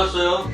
왔어요?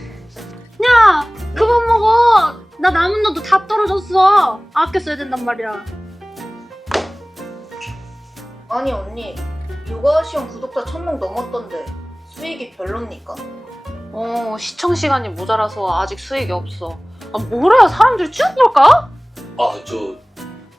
야, 그만 먹어. 나 남은 너도 다 떨어졌어. 아껴 써야 된단 말이야. 아니 언니 요가 시험 구독자 1000명 넘었던데 수익이 별로입니까? 어, 시청 시간이 모자라서 아직 수익이 없어. 아, 뭐래? 사람들이 쭉 볼까? 아, 저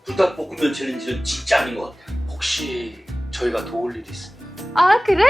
불닭볶음면 챌린지는 진짜 아닌 것 같아요. 혹시 저희가 도울 일이 있으면 아, 그래?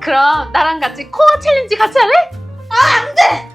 그럼 나랑 같이 코어 챌린지 같이 할래? 아, 안 돼!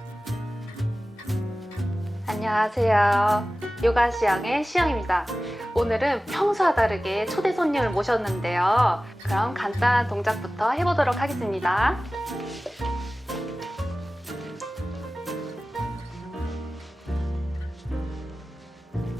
안녕하세요. 요가 시영의 시영입니다. 오늘은 평소와 다르게 초대 손님을 모셨는데요. 그럼 간단한 동작부터 해보도록 하겠습니다.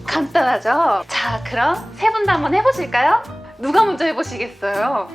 간단하죠? 자, 그럼 세 분도 한번 해보실까요? 누가 먼저 해보시겠어요?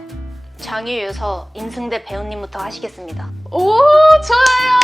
장유유서 인승대 배우님부터 하시겠습니다 오, 좋아요!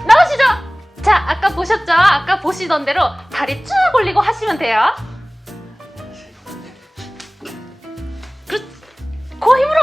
나오시죠! 자, 아까 보셨죠? 아까 보시던 대로 다리 쭉 올리고 하시면 돼요. 끝! 코 힘으로!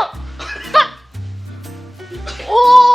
딱! 오!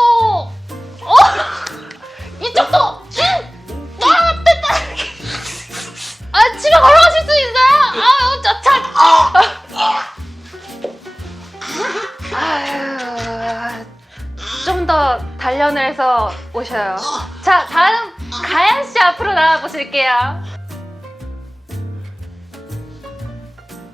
단련을 해서 오셔요. 자, 다음 가연 씨 앞으로 나와 보실게요.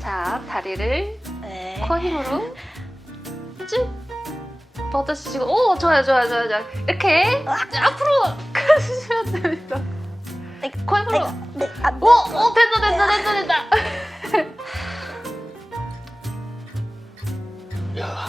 자, 다리를 네 코 힘으로 쭉 뻗어주시고, 오, 좋아요, 좋아요, 좋아요, 좋아요. 이렇게 앞으로 가주시면 됩니다. 코 힘으로. 네, 아, 오, 오, 됐다, 됐다, 됐다, 됐다. 야,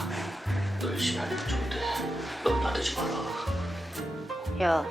너 열심히 하는 게 좋은데 너무 나대지 마라. 야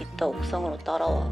이따 옥상으로 따라와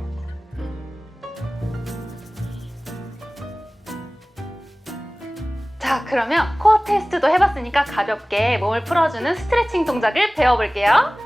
자, 그러면 코어 테스트도 해봤으니까 가볍게 몸을 풀어주는 스트레칭 동작을 배워볼게요.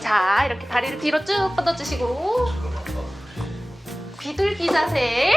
자, 이렇게 다리를 뒤로 쭉 뻗어주시고 비둘기 자세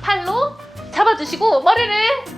팔로 잡아주시고 머리를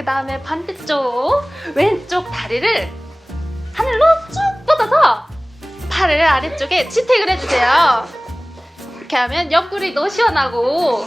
그 다음에 반대쪽 왼쪽 다리를 하늘로 쭉 뻗어서 팔을 아래쪽에 지택을 해주세요. 이렇게 하면 옆구리도 시원하고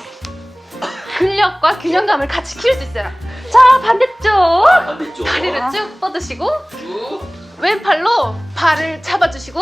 근력과 균형감을 같이 키울 수 있어요. 자, 반대쪽 반대쪽. 다리를 쭉 뻗으시고 쭉. 왼팔로 발을 잡아주시고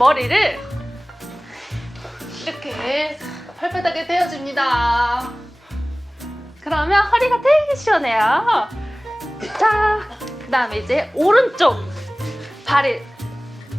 머리를 이렇게 발바닥에 대어줍니다. 그러면 허리가 되게 시원해요. 자, 그 다음에 이제 오른쪽 발을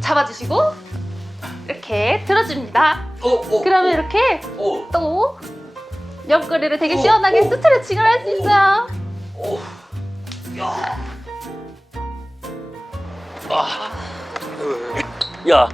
잡아주시고 이렇게 들어줍니다. 어, 어. 그러면 이렇게 어, 또 옆구리를 되게 오, 시원하게 오. 스트레칭을 할 수 있어요. 어. 야. 야,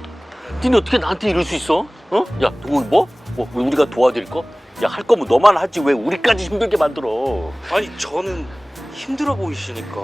니네 어떻게 나한테 이럴 수 있어? 어? 야, 뭐, 뭐? 뭐 우리가 도와드릴 거? 야, 할 거면 너만 하지 왜 우리까지 힘들게 만들어? 아니 저는 힘들어 보이시니까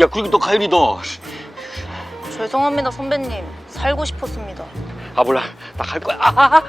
야, 그리고 너 가연이 너. 죄송합니다 선배님 살고 싶었습니다 아 몰라, 나 갈 거야. 아, 아,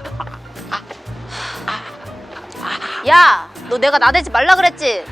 아. 야 너 내가 나대지 말라 그랬지?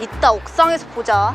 이따 옥상에서 보자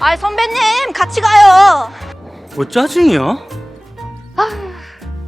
아이 선배님 같이 가요 뭐 짜증이야?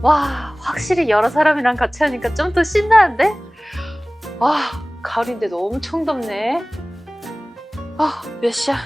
와, 확실히 여러 사람이랑 같이 하니까 좀 더 신나는데? 와, 가을인데도 엄청 덥네. 아, 몇 시야?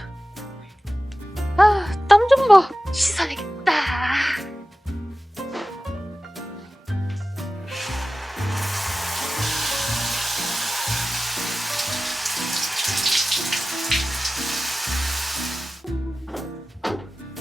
아, 땀 좀 봐. 씻어야겠다.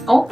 어? 어,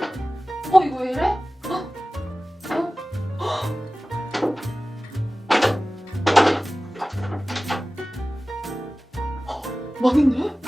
망했네?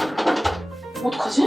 어떡하지?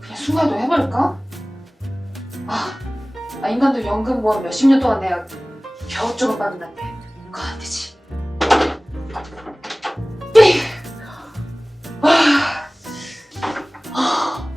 그냥 순간이도 해버릴까? 아, 아 인간도 연금 모아 몇십 년 동안 내가 겨우 조금 받는다는데 그거 안 되지 에이. 아, 아,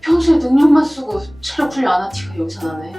평소에 능력만 쓰고 체력 훈련 안 한 티가 여기서 나네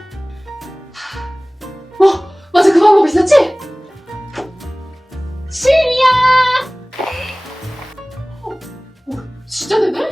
진짜 되네?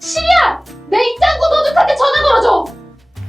시리야! 내 입장고 도둑한테 전화 걸어줘!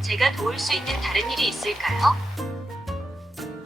제가 도울 수 있는 다른 일이 있을까요?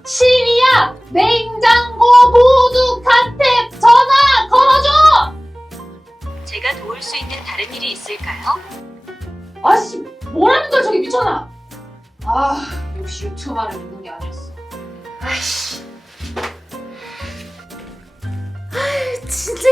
시리야! 냉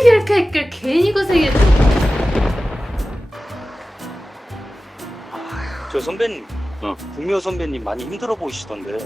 이, 이렇게 했길 괜히 고생했네. 저 선배님 어. 구미호 선배님 많이 힘들어 보이시던데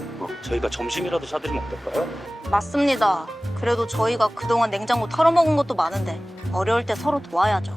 저희가 점심이라도 사드리면 어떨까요? 맞습니다. 그래도 저희가 그동안 냉장고 털어먹은 것도 많은데 어려울 때 서로 도와야죠.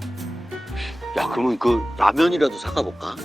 야 그러면 그 라면이라도 사가 볼까?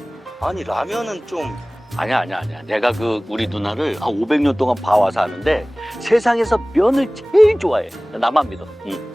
아니 라면은 좀 아니야 아니야 아니야 내가 그 우리 누나를 한 500년 동안 봐와서 아는데 세상에서 면을 제일 좋아해 나만 믿어 응.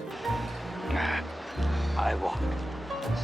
아이고.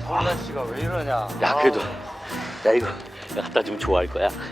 서울나 씨가 왜 이러냐? 야 그래도. 야 이거 내가 갖다 주면 좋아할 거야.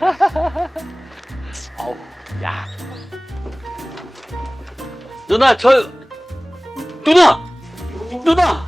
아우. 야. 누나 저 누나! 누나!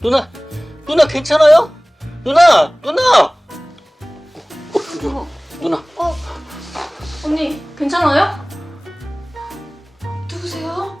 누나 누나 괜찮아요? 누나 누나! 어, 누나. 언니 괜찮아요? 누구세요?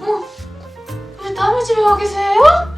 어? 왜 남의 집에 와 계세요?